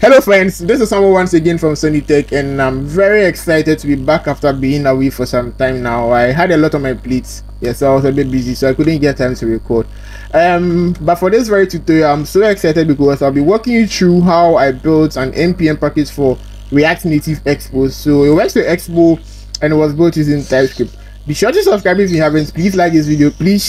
Hello friends, this is Samuel once again from Sonnytech and I'm very excited to be back after being away for some time now. I had a lot on my plates, yes, I was a bit busy so I couldn't get time to record. Um, but for this very tutorial, I'm so excited because I'll be walking you through how I built an NPM package for React Native Expo. So it works with Expo and it was built using TypeScript. Be sure to subscribe if you haven't. Please like this video, please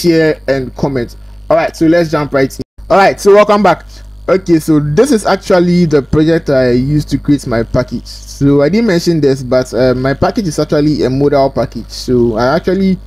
share and comment. Alright, so let's jump right in. Alright, so welcome back okay so this is actually the project i used to create my package. So i didn't mention this but uh, my package is actually a modal package. So i actually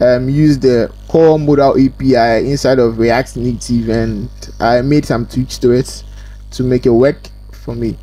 um, use the core modal api inside of react native and i made some tweaks to it to make it work for me.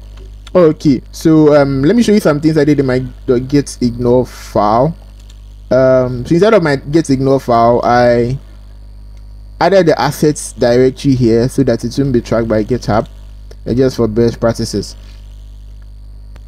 Okay so um, let me show you some things i did in my gitignore file. Um, so inside of my gitignore file i added the assets directory here so that it won't be tracked by github. And just for best practices.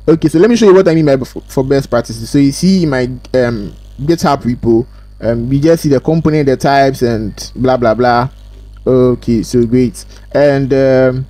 Okay so let me show you what i mean by for best practices. So you see my um, github repo um, you just see the component the types and blah blah blah. Okay so great. And um,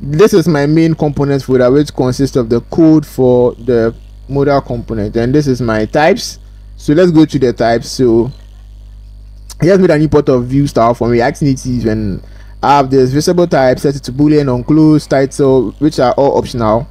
this is my main component folder which consists of the code for the modal component. And this is my types. So let's go to the types. So he has made an import of view style from React Native and I have this visible type set it to boolean on close title which are all optional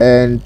and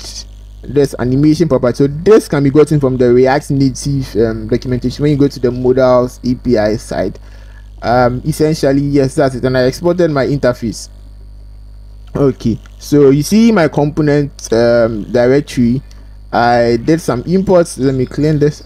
this animation property. So this can be gotten from the react native um, documentation when you go to the modals api side. Um, essentially yes that's it. And i exported my interface. Okay so you see my component um, directory. I did some imports. Let me clean this.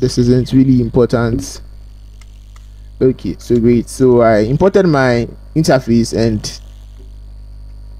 This isn't really important okay so great. So i imported my interface and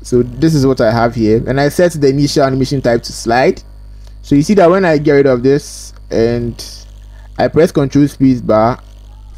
so this is what i have here. And i set the initial animation type to slide. So you see that when i get rid of this and i press ctrl space bar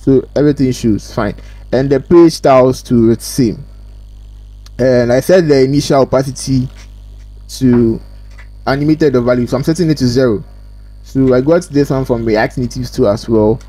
so everything shows fine. And the page styles to its same. And i set the initial opacity to animated the value. So i'm setting it to zero. So i got this one from react native 2 as well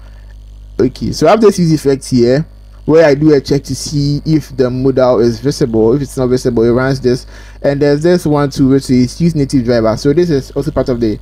okay so i have this use effect here where i do a check to see if the modal is visible if it's not visible it runs this and there's this one too which is use native driver. So this is also part of the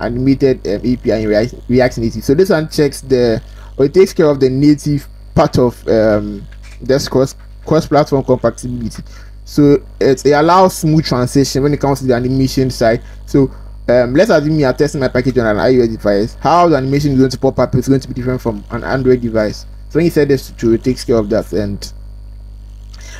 animated um, api in react, react native. So this one checks the or it takes care of the native part of um this cross cross platform compatibility. So it, it allows smooth transition when it comes to the animation side. So um, let's assume you are testing my package on an iOS device. How the animation is going to pop up is going to be different from an Android device. So when you set this to, it takes care of that. And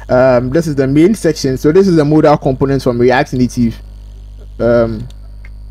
um, this is the main section. So this is the modal component from React Native. Um,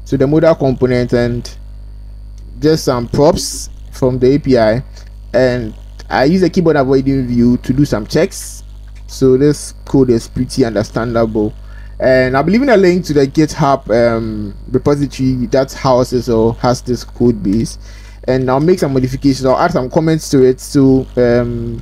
so the modal component and just some props from the API. And I use a keyboard avoiding view to do some checks. So this code is pretty understandable and I'll be leaving a link to the GitHub um, repository that houses or has this code base, and I'll make some modifications. I'll add some comments to it so um,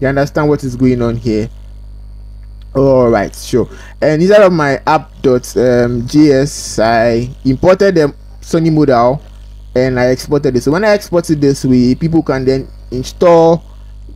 you understand what is going on here. All right, sure. And inside of my app.js, um, I imported the Sonny modal and I exported it. So when I exported this way, people can then install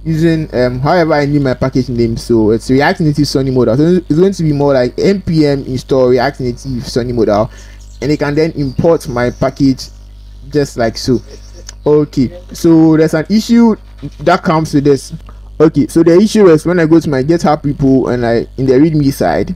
using um however I name my package name. So it's React Native Sonny modal. So it's going to be more like npm install React Native Sonny modal, and it can then import my package just like so. Okay, so there's an issue that comes with this. Okay, so the issue is when I go to my GitHub people and I in the README side,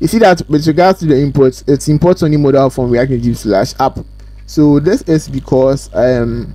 you see that with regards to the imports, it's import Sonny modal from React Native slash app. So this is because um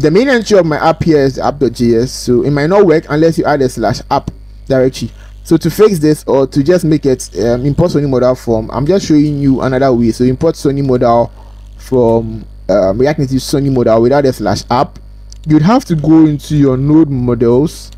the main entry of my app here is app.js so it might not work unless you add a slash app directory. So to fix this or to just make it um, import sonny modal from i'm just showing you another way. So import sonny modal from um, React Native Sonny modal without a slash app. You'd have to go into your node modules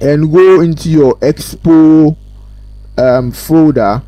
and go into your expo um, folder.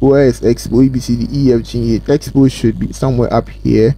Where is expo? Efg expo should be somewhere up here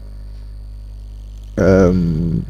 um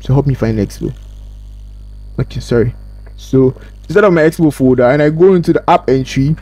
to help me find expo okay sorry. So instead of my expo folder and i go into the app entry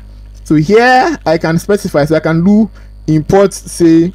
so here i can specify so i can do import say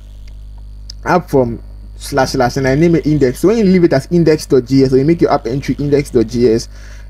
app from slash slash and i name it index. So when you leave it as index.js or you make your app entry index.js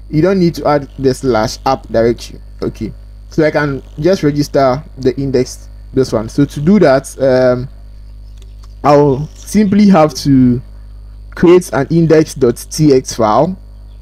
you don't need to add the slash app directory. Okay. So I can just register the index this one. So to do that um, I'll simply have to create an index.txt file.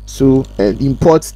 So and import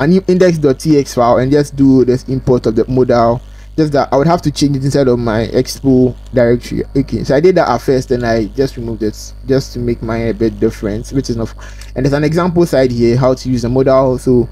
an index.txt file and just do this import of the modal. Just that I would have to change it inside of my expo directory. Okay so I did that at first and I just removed it just to make mine a bit different which is enough and there's an example side here how to use the modal. So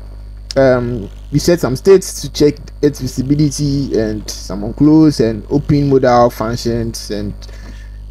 um we set some states to check its visibility and some close and open modal functions and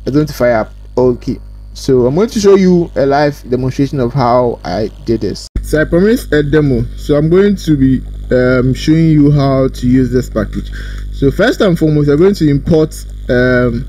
identify app okay so i'm going to show you a live demonstration of how i did this. So i promised a demo so i'm going to be um, showing you how to use this package. So first and foremost i'm going to import um,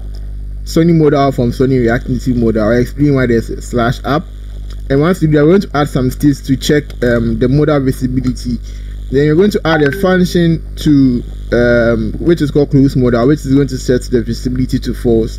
sonny modal from sonny react native modal. I'll explain why there's a slash app and once you do i'm going to add some states to check um, the modal visibility. Then you're going to add a function to um, which is called close modal which is going to set the visibility to false.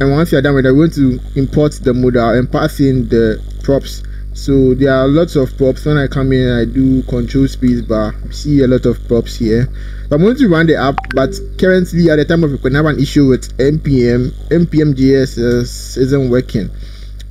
And once you're done with that we're going to import the modal and pass in the props. So there are lots of props. When i come in i do control space bar. See a lot of props here. So i'm going to run the app but currently at the time of recording i have an issue with npm npm js is, isn't working.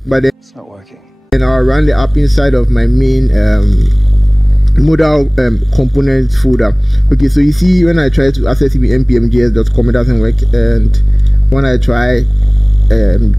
But then and i'll run the app inside of my main um, modal um, component folder. Okay so you see when i try to access npmjs.com it doesn't work. And when i try um,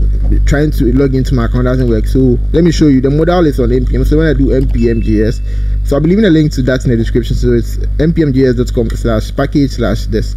trying to log into my account doesn't work. So let me show you. The modal is on npm. So when i do npmjs so i'll be leaving a link to that in the description. So it's npmjs.com slash package slash this.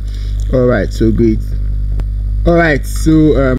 All right so great. All right so um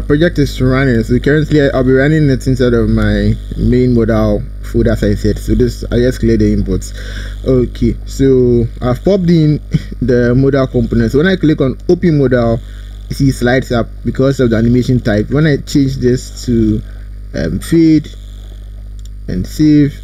my project is running so currently i'll be running it inside of my main modal folder as i said. So this i just clear the inputs okay so i've popped in the modal component so when i click on open modal you see slides up because of the animation type. When i change this to um, fade and save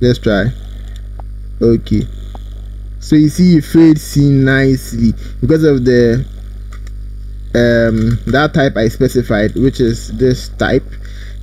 let's try. Okay. So you see it fades in nicely because of the um that type i specified which is this type.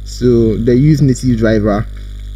So the use native driver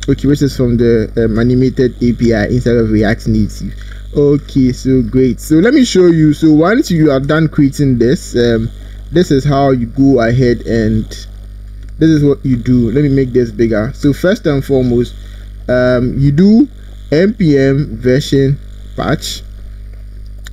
okay which is from the um, animated api inside of react native. Okay so great. So let me show you. So once you are done creating this um this is how you go ahead and this is what you do. Let me make this bigger. So first and foremost um you do npm version patch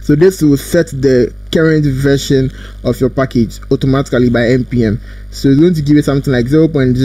so this will set the current version of your package automatically by npm so it's going to give you something like 0 0.0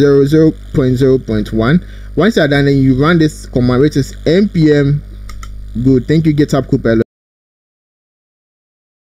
0.0.1 once you're done then you run this command which is npm good thank you github copilot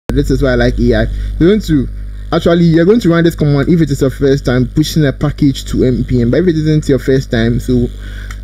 this is why i like ai you're going to actually you're going to run this command if it is your first time pushing a package to npm but if it isn't your first time so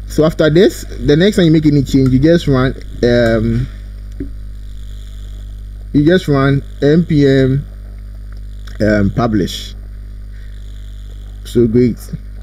so after this the next time you make any change you just run um you just run npm um, publish. So great.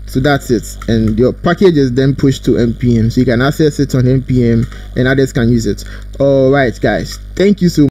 So that's it. And your package is then pushed to npm so you can access it on npm and others can use it. All right guys. Thank you so much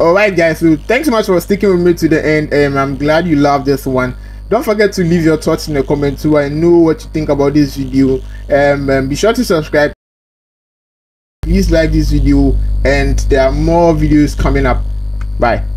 all right guys. So thanks so much for sticking with me to the end. And i'm glad you love this one. Don't forget to leave your thoughts in the comments so i know what you think about this video. Um, um be sure to subscribe. Please like this video. And there are more videos coming up bye